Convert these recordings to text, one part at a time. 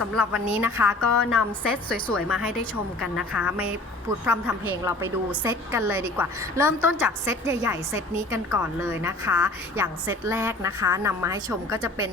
สำหรับวันนี้นะคะก็นำเซตสวยๆ มาให้ได้ชมกันนะคะ ไม่พูดพร่ำทำเพลงเราไปดูเซตกันเลยดีกว่า เริ่มต้นจากเซตใหญ่ๆ เซตนี้กันก่อนเลยนะคะ อย่างเซตแรกนะคะนำมาให้ชมก็จะเป็น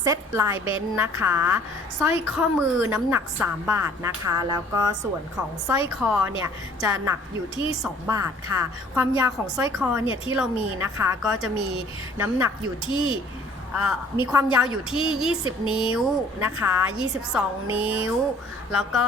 เซตลายเบนนะคะสร้อยข้อมือน้ำหนัก 3 บาทนะคะ แล้วก็ส่วนของสร้อยคอเนี่ยจะหนักอยู่ที่ 2 บาทค่ะ ความยาวของสร้อยคอเนี่ยที่เรามีนะคะก็จะมีน้ำหนักอยู่ที่ มีความยาวอยู่ที่ 20 นิ้วนะคะ 22 นิ้ว แล้วก็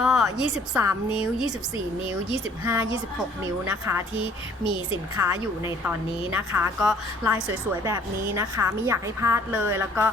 23 นิ้ว 24 นิ้ว 25 26 นิ้วนะคะที่มีสินค้าอยู่ในตอนนี้นะคะ ก็ลายสวยๆ แบบนี้นะคะ ไม่อยากให้พลาดเลย แล้วก็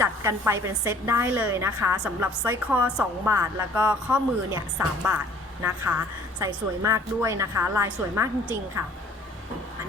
จัดกันไปเป็นเซตได้เลยนะคะสำหรับสร้อยคอ 2 บาท แล้วก็ข้อมือเนี่ย 3 บาทนะคะ ใส่สวยมากด้วยนะคะ ลายสวยมากจริงๆค่ะ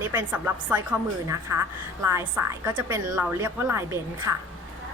นี่เป็นสำหรับสร้อยข้อมือนะคะ ลายสายก็จะเป็นเราเรียกว่าลายเบนซ์ค่ะ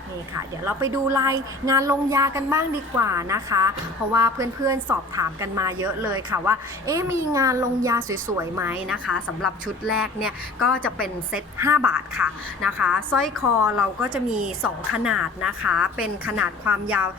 นี่ค่ะ เดี๋ยวเราไปดูลายงานลงยากันบ้างดีกว่านะคะ เพราะว่าเพื่อนๆสอบถามกันมาเยอะเลยค่ะว่า เอ๊ะมีงานลงยาสวยๆไหมนะคะสำหรับชุดแรกเนี่ยก็จะเป็นเซ็ต5 บาทค่ะนะคะสร้อยคอเราก็จะมี 2 ขนาดนะคะ เป็นขนาดความยาว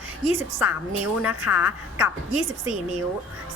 23 นิ้วนะคะ กับ 24 นิ้ว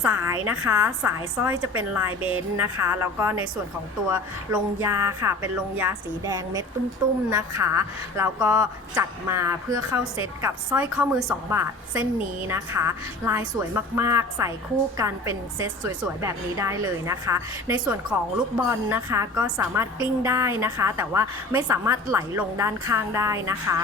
สายนะคะ สายสร้อยจะเป็นลายเบนซ์นะคะ แล้วก็ในส่วนของตัวลงยาค่ะ เป็นลงยาสีแดงเม็ดตุ้มๆนะคะ แล้วก็จัดมาเพื่อเข้าเซตกับสร้อยข้อมือ 2 บาทเส้นนี้นะคะ ลายสวยมากๆ ใส่คู่กันเป็นเซตสวยๆ แบบนี้ได้เลยนะคะ ในส่วนของลูกบอลนะคะก็สามารถกลิ้งได้นะคะ แต่ว่าไม่สามารถไหลลงด้านข้างได้นะคะ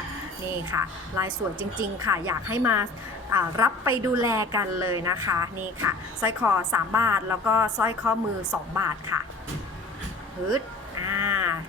นี่ค่ะ ลายสวยจริง ๆ ค่ะ อยากให้มารับไปดูแลกันเลยนะคะนี่ค่ะสร้อยคอ 3 บาท แล้วก็สร้อยข้อมือ 2 บาทค่ะฮึด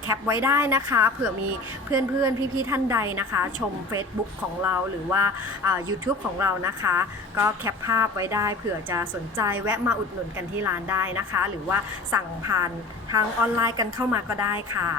แคปไว้ได้นะคะเผื่อมีเพื่อนๆ พี่ๆ ท่านใดนะคะ ชม Facebook ของเราหรือว่าอ่า YouTube ของเรานะคะ ก็แคปภาพไว้ได้เผื่อจะสนใจแวะมาอุดหนุนกันที่ร้านได้นะคะ หรือว่าสั่งผ่านทางออนไลน์กันเข้ามาก็ได้ค่ะ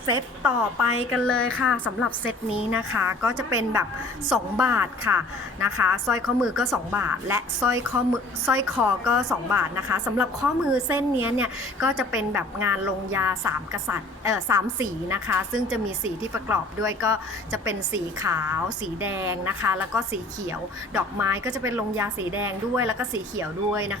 เซตต่อไปกันเลยค่ะสำหรับเซตนี้นะคะก็จะเป็นแบบ 2 บาทค่ะนะคะสร้อยข้อมือก็ 2 บาท และสร้อยข้อมือสร้อยคอก็ 2 บาทนะคะสำหรับข้อมือเส้นนี้เนี่ยก็จะเป็นแบบงานลงยา 3 กษัตริย์ สามสีนะคะ ซึ่งจะมีสีที่ประกอบด้วยก็จะเป็นสีขาว สีแดงนะคะ แล้วก็สีเขียว ดอกไม้ก็จะเป็นลงยาสีแดงด้วย แล้วก็สีเขียวด้วยนะ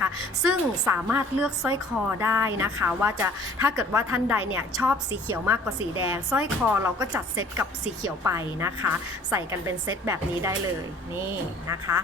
คะ ซึ่งสามารถเลือกสร้อยคอได้นะคะ ว่าจะถ้าเกิดว่าท่านใดเนี่ยชอบสีเขียวมากกว่าสีแดงสร้อยคอเราก็จัดเซตกับสีเขียวไปนะคะ ใส่กันเป็นเซตแบบนี้ได้เลยนี่นะคะ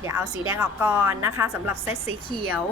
เดี๋ยวเอาสีแดงออกก่อนนะคะสำหรับเซตสีเขียว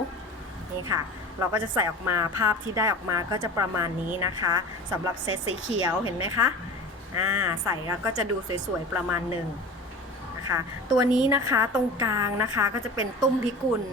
นี่ค่ะ เราก็จะใส่ออกมาภาพที่ได้ออกมาก็จะประมาณนี้นะคะสำหรับเซตสีเขียวเห็นไหมคะอ่าใส่แล้วก็จะดูสวยๆประมาณหนึ่งนะคะตัวนี้นะคะตรงกลางนะคะก็จะเป็นตุ้มพิกุล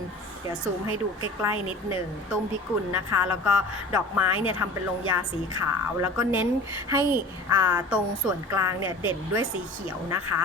เดี๋ยวซูมให้ดูใกล้ๆนิดหนึ่งตุ้มพิกุลนะคะ แล้วก็ดอกไม้เนี่ยทำเป็นลงยาสีขาว แล้วก็เน้นให้ตรงส่วนกลางเนี่ยเด่นด้วยสีเขียวนะคะ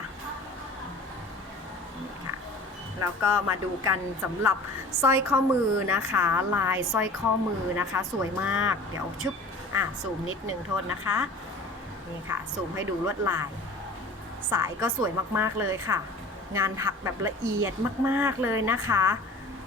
แล้วก็มาดูกันสำหรับสร้อยข้อมือนะคะ ลายสร้อยข้อมือนะคะ สวยมาก เดี๋ยวชุบอะซูมนิดหนึ่งโทษนะคะ นี่ค่ะซูมให้ดูลวดลาย สายก็สวยมากๆเลยค่ะ งานถักแบบละเอียดมากๆเลยนะคะ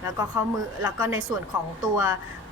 แล้วก็ข้อมือแล้วก็ในส่วนของตัว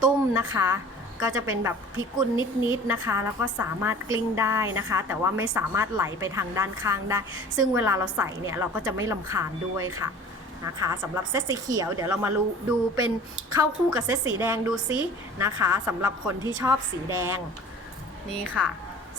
ตุ้มนะคะก็จะเป็นแบบพิกุลนิดๆนะคะ แล้วก็สามารถกลิ้งได้นะคะ แต่ว่าไม่สามารถไหลไปทางด้านข้างได้ ซึ่งเวลาเราใส่เนี่ยเราก็จะไม่ลำคาญด้วยค่ะ นะคะสำหรับเซตสีเขียวเดี๋ยวเรามาดูดูเป็นเข้าคู่กับเซตสีแดงดูซินะคะสำหรับคนที่ชอบสีแดงนี่ค่ะ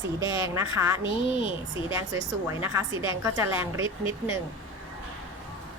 สีแดงนะคะ นี่สีแดงสวยๆนะคะ สีแดงก็จะแรงฤทธิ์นิดหนึ่ง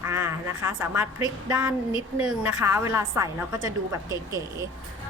อ่านะคะสามารถพลิกด้านนิดนึงนะคะ เวลาใส่เราก็จะดูแบบเก๋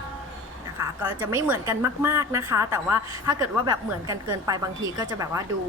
ๆนะคะก็จะไม่เหมือนกันมาก ๆนะคะ แต่ว่าถ้าเกิดว่าแบบเหมือนกันเกินไปบางทีก็จะแบบว่าดู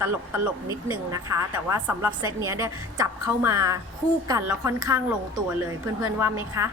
ตลกตลกนิดนึงนะคะ แต่ว่าสำหรับเซตเนี้ยเนี่ยจับเข้ามาคู่กันแล้วค่อนข้างลงตัวเลยเพื่อนๆว่าไหมคะ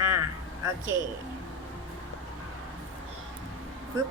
อ่า โอเค ปึ๊บ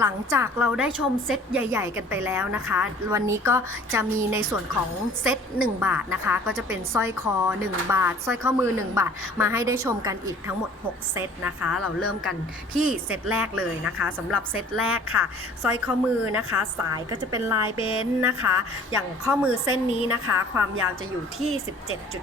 หลังจากเราได้ชมเซตใหญ่ ๆ กันไปแล้วนะคะ วันนี้ก็จะมีในส่วนของเซต1 บาทนะคะ ก็จะเป็นสร้อยคอ 1 บาทสร้อยข้อมือ 1 บาท มาให้ได้ชมกันอีกทั้งหมด 6 เซตนะคะ เราเริ่มกันที่เซตแรกเลยนะคะสำหรับเซตแรกค่ะสร้อยข้อมือนะคะ สายก็จะเป็นลายเบนนะคะ อย่างข้อมือเส้นนี้นะคะ ความยาวจะอยู่ที่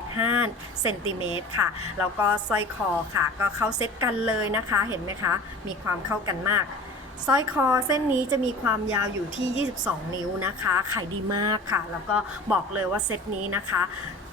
17.5เซนติเมตรค่ะแล้วก็สร้อยคอค่ะ ก็เข้าเซตกันเลยนะคะ เห็นไหมคะ มีความเข้ากันมาก สร้อยคอเส้นนี้จะมีความยาวอยู่ที่ 22 นิ้วนะคะ ขายดีมากค่ะ แล้วก็บอกเลยว่าเซตนี้นะคะ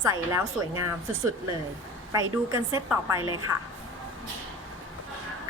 ใส่แล้วสวยงามสุดๆเลย ไปดูกันเซตต่อไปเลยค่ะ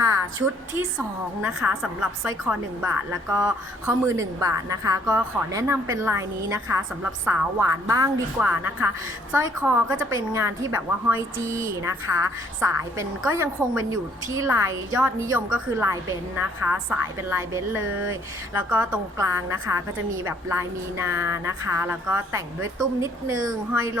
ค่ะชุดที่ 2 นะคะสำหรับสร้อยคอ 1 บาท แล้วก็ข้อมือ 1 บาทนะคะ ก็ขอแนะนำเป็นลายนี้นะคะสำหรับสาวหวานบ้างดีกว่านะคะสร้อยคอก็จะเป็นงานที่แบบว่าห้อยจี้นะคะ สายเป็นก็ยังคงเป็นอยู่ที่ลายยอดนิยมก็คือลายเบนนะคะ สายเป็นลายเบนเลย แล้วก็ตรงกลางนะคะก็จะมีแบบลายมีนานะคะ แล้วก็แต่งด้วยตุ้มนิดนึงห้อยล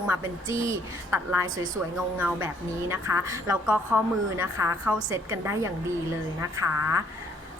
งมาเป็นจี้ ตัดลายสวยๆเงาๆแบบนี้นะคะแล้วก็ข้อมือนะคะเข้าเซตกันได้อย่างดีเลยนะคะ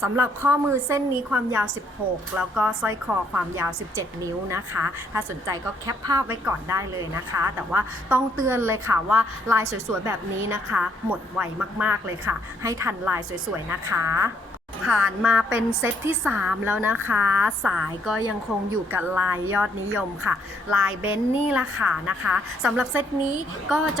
สำหรับข้อมือเส้นนี้ความยาว 16 แล้วก็สร้อยคอความยาว 17 นิ้วนะคะ ถ้าสนใจก็แคปภาพไว้ก่อนได้เลยนะคะ แต่ว่าต้องเตือนเลยค่ะว่าลายสวยๆแบบนี้นะคะ หมดไวมากๆเลยค่ะ ให้ทันลายสวยๆนะคะ ผ่านมาเป็นเซตที่ 3 แล้วนะคะ สายก็ยังคงอยู่กับลายยอดนิยมค่ะ ลายเบนนี่ละค่ะนะคะสำหรับเซตนี้ก็จ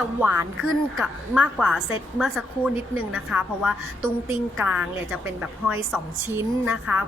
ะหวานขึ้นกับมากกว่าเซตเมื่อสักครู่นิดนึงนะคะ เพราะว่าตุงติ้งกลางเนี่ยจะเป็นแบบห้อย 2 ชิ้นนะคะ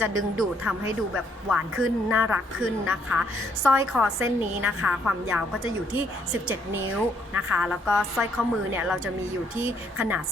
จะดึงดูดทำให้ดูแบบหวานขึ้นน่ารักขึ้นนะคะสร้อยคอเส้นนี้นะคะ ความยาวก็จะอยู่ที่ 17 นิ้วนะคะ แล้วก็สร้อยข้อมือเนี่ยเราจะมีอยู่ที่ขนาด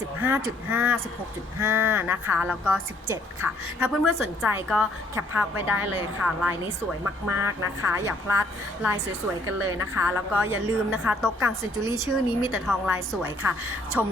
15.5 16.5 นะคะ แล้วก็17ค่ะ ถ้าเพื่อนๆสนใจก็แคปภาพไว้ได้เลยค่ะ ลายนี้สวยมากๆนะคะ อย่าพลาดลายสวยๆกันเลยนะคะ แล้วก็อย่าลืมนะคะโต๊ะกลางเซนจูรี่ชื่อนี้มีแต่ทองลายสวยค่ะ ชม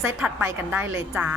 เซตถัดไปกันได้เลยจ้า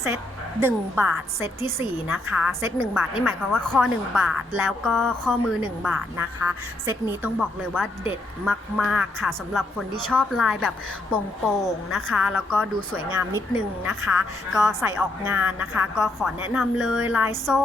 เซต 1 บาทเซตทีสี่ 4 นะคะ เซต1 บาทนี่หมายความว่าข้อ 1 บาทแล้วก็ข้อมือ 1 บาทนะคะ เซตนี้ต้องบอกเลยว่าเด็ดมาก ๆ ค่ะสำหรับคนที่ชอบลายแบบโป่งๆนะคะ แล้วก็ดูสวยงามนิดนึงนะคะ ก็ใส่ออกงานนะคะ ก็ขอแนะนำเลยลายโซ่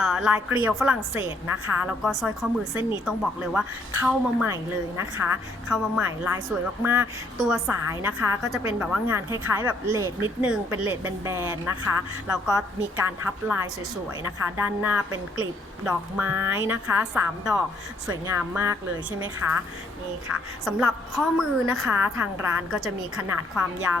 ลายเกลียวฝรั่งเศสนะคะ แล้วก็สร้อยข้อมือเส้นนี้ต้องบอกเลยว่าเข้ามาใหม่เลยนะคะ เข้ามาใหม่ลายสวยมากๆ ตัวสายนะคะก็จะเป็นแบบว่างานคล้ายๆ แบบเลดนิดนึงเป็นเลดแบนๆนะคะแล้วก็มีการทับลายสวยๆนะคะ ด้านหน้าเป็นกลีบดอกไม้นะคะ 3 ดอกสวยงามมากเลยใช่ไหมคะนี่ค่ะสำหรับข้อมือนะคะทางร้านก็จะมีขนาดความยาว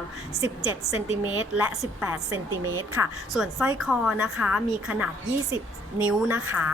17เซนติเมตรและ 18เซนติเมตรค่ะ ส่วนสร้อยคอนะคะมีขนาด 20 นิ้วนะคะ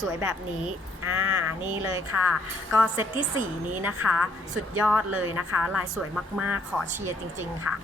สวยๆแบบนี้อ่านี่เลยค่ะ ก็เซตที่ 4 นี้นะคะ สุดยอดเลยนะคะ ลายสวยมากๆ ขอเชียร์จริง ๆ ค่ะ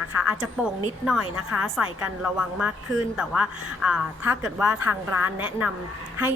นะคะ อาจจะโป่งนิดหน่อยนะคะ ใส่กันระวังมากขึ้น แต่ว่าอ่าถ้าเกิดว่าทางร้านแนะนำ ให้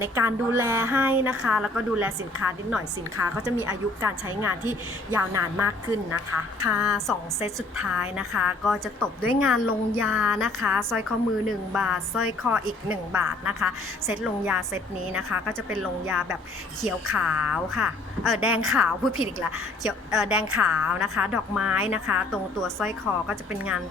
ในการดูแลให้นะคะ แล้วก็ดูแลสินค้านิดหน่อยสินค้าก็จะมีอายุการใช้งานที่ยาวนานมากขึ้นนะคะค่ะสองเซตสุดท้ายนะคะ ก็จะตบด้วยงานลงยานะคะสร้อยข้อมือ 1 บาทสร้อยคออีก 1 บาทนะคะ เซตลงยาเซตนี้นะคะ ก็จะเป็นลงยาแบบเขียวขาวค่ะเออแดงขาวพูดผิดอีกแล้วเขียวเออแดงขาวนะคะ ดอกไม้นะคะ ตรงตัวสร้อยคอก็จะเป็นงาน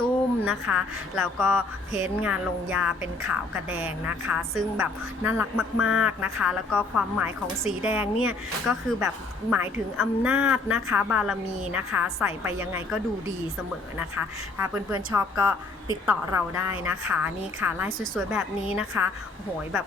ตุ้มนะคะแล้วก็เพ้นท์งานลงยาเป็นขาวกระแดงนะคะ ซึ่งแบบน่ารักมากๆนะคะ แล้วก็ความหมายของสีแดงเนี่ยก็คือแบบหมายถึงอำนาจนะคะบารมีนะคะ ใส่ไปยังไงก็ดูดีเสมอนะคะถ้าเพื่อนๆชอบก็ติดต่อเราได้นะคะนี่ค่ะลายสวยๆแบบนี้นะคะโอ้โหยแบบ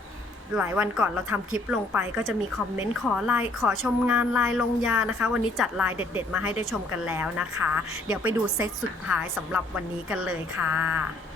หลายวันก่อนเราทำคลิปลงไปก็จะมีคอมเมนต์ขอลายขอชมงานลายลงยานะคะ วันนี้จัดลายเด็ด ๆ มาให้ได้ชมกันแล้วนะคะ เดี๋ยวไปดูเซตสุดท้ายสำหรับวันนี้กันเลยค่ะ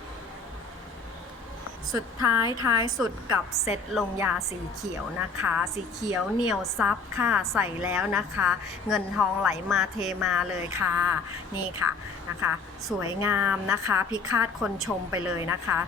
สุดท้ายท้ายสุดกับเซตลงยาสีเขียวนะคะ สีเขียวเหนียวซับค่ะใส่แล้วนะคะ เงินทองไหลมาเทมาเลยค่ะ นี่ค่ะนะคะ สวยงามนะคะ พิคาดคนชมไปเลยนะคะ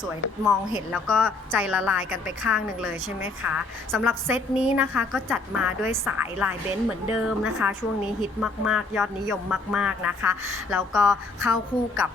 สวยมองเห็นแล้วก็ใจละลายกันไปข้างหนึ่งเลยใช่ไหมคะสำหรับเซตนี้นะคะก็จัดมาด้วยสายลายเบนซ์เหมือนเดิมนะคะ ช่วงนี้ฮิตมากๆ ยอดนิยมมาก ๆนะคะ แล้วก็เข้าคู่กับ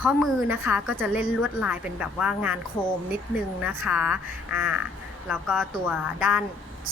ข้อมือนะคะก็จะเล่นลวดลายเป็นแบบว่างานโคมนิดนึงนะคะอ่าแล้วก็ตัวด้าน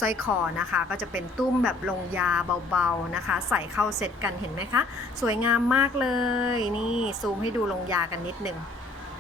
สร้อยคอนะคะ ก็จะเป็นตุ้มแบบลงยาเบาๆนะคะ ใส่เข้าเซตกันเห็นไหมคะ สวยงามมากเลยนี่ซูมให้ดูลงยากันนิดนึง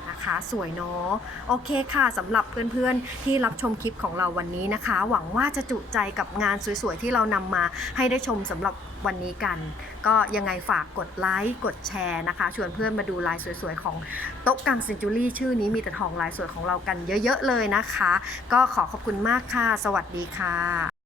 นะคะสวยเนาะโอเคค่ะสำหรับเพื่อนๆ ที่รับชมคลิปของเราวันนี้นะคะ หวังว่าจะจุใจกับงานสวยๆ ที่เรานำมาให้ได้ชมสำหรับ วันนี้กัน ก็ยังไงฝากกดไลค์กดแชร์นะคะ ชวนเพื่อนมาดูลายสวยๆ ของโต๊ะกังเซนจูรี่ชื่อนี้มีแต่ทองลายสวยของเรากันเยอะๆเลยนะคะ ก็ขอขอบคุณมากค่ะ สวัสดีค่ะ